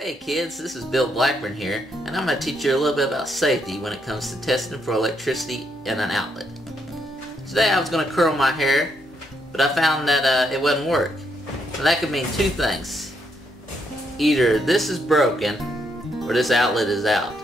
Hey kids, this is Bill Blackburn here, and I'm going to teach you a little bit about safety when it comes to testing for electricity in an outlet. Today I was going to curl my hair, but I found that uh, it wouldn't work. So that could mean two things. Either this is broken, or this outlet is out.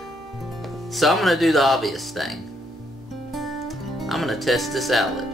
So I'm going to do the obvious thing. I'm going to test this outlet.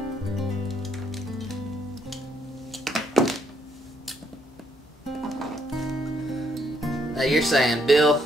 Now you're saying, Bill,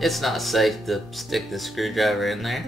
it's not safe to stick the screwdriver in there.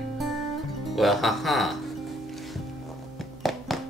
Well, haha.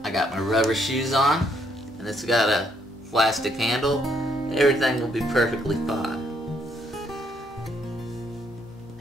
I got my rubber shoes on, and it's got a plastic handle. Everything will be perfectly fine.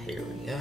Here we go.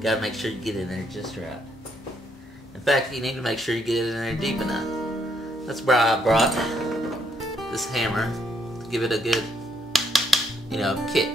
Gotta make sure you get in there just right. In fact, you need to make sure you get in there deep enough. That's why I brought this hammer give it a good, you know, kick.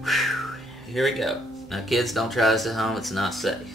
Whew. Here we go. Now kids, don't try this at home. It's not safe.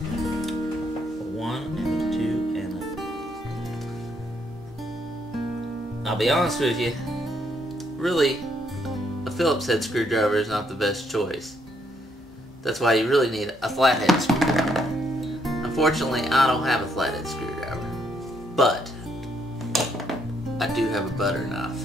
One and two and a... I'll be honest with you. Really, a Phillips head screwdriver is not the best choice. That's why you really need a flathead screwdriver. Unfortunately, I don't have a flathead screwdriver. But, butter knife.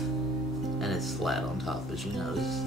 And it's flat on top, as you notice.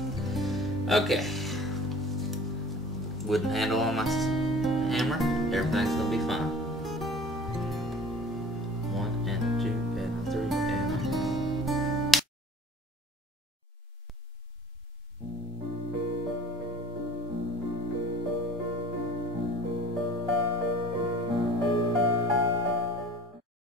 Okay. Wooden handle on my hammer.